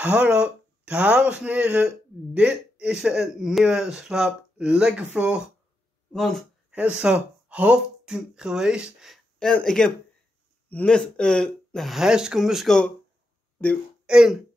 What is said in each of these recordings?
Hallo, dames en heren. Dit is een nieuwe slaap lekker vlog. Want het is al half tien geweest. En ik heb net uh, naar High School Musical de 1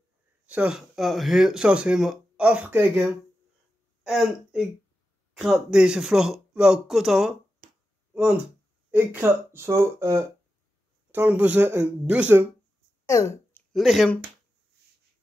zoals, uh, he zoals helemaal afgekeken. En ik ga deze vlog wel kort houden. Want ik ga zo uh, tanden en douchen en liggen.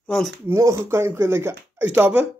Want morgen kan ik weer lekker uitstappen.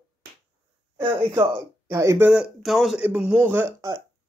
En ik ga, ja, ik ben trouwens, ik ben morgen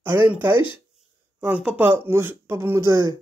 alleen thuis. Want papa, moest, papa moet uh,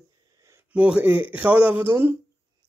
morgen in Gouda doen.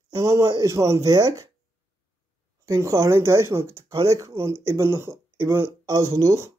En mama is gewoon aan het werk. Ik ben gewoon alleen thuis, maar dat kan ik, want ik ben nog, ik ben oud genoeg.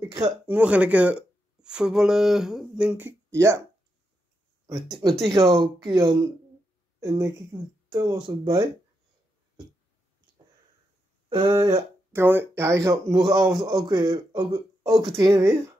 Ik ga morgen lekker voetballen, denk ik. Ja. Met, met Tigo, Kian en denk ik met Thomas erbij. Uh, ja, trouwens, ja, ik ga morgenavond ook weer, ook, ook weer trainen weer.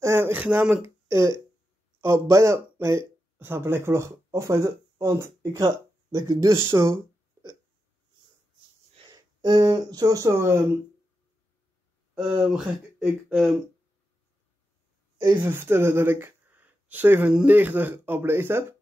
Uh, ik ga namelijk uh, al bijna mijn slaapvlog afsluiten, want ik ga lekker dus zo, uh, zo, zo, um, um, ga ik, ik um, even vertellen dat ik 97 abonnees heb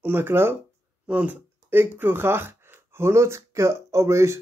op mijn kanaal, want ik wil graag 100k abonnees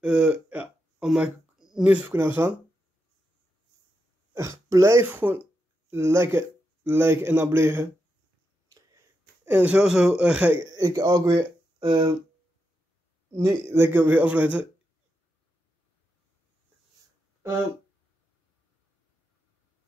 uh, ja, op mijn nieuwskanaal staan. Echt, blijf gewoon lekker liken en abonneren. En sowieso uh, ga ik, ik ook weer uh, lekker weer afleiden.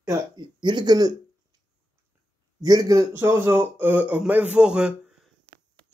Ja, jullie kunnen, jullie kunnen sowieso op mij volgen.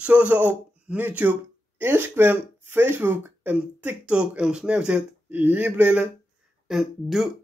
Sowieso op YouTube, Instagram, Facebook en TikTok en Snapchat hier delen. En doe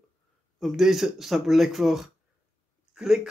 op deze Stapelek vlog. Klik,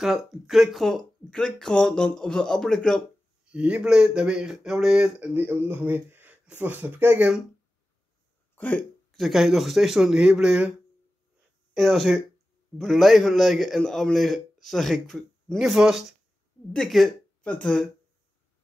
klik, gewoon, klik gewoon dan op de abonnee-knop. Hier blijven, dan ben je geabonneerd en die nog meer vlog te bekijken. Dan kan je nog steeds doen, hier blijven. En als je blijven liken en abonneren, zeg ik nu vast dikke vette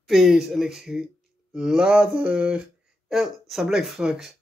peace en ik zie later. En sta blijf straks.